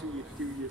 sự nghiệp tiêu diệt sự nghiệp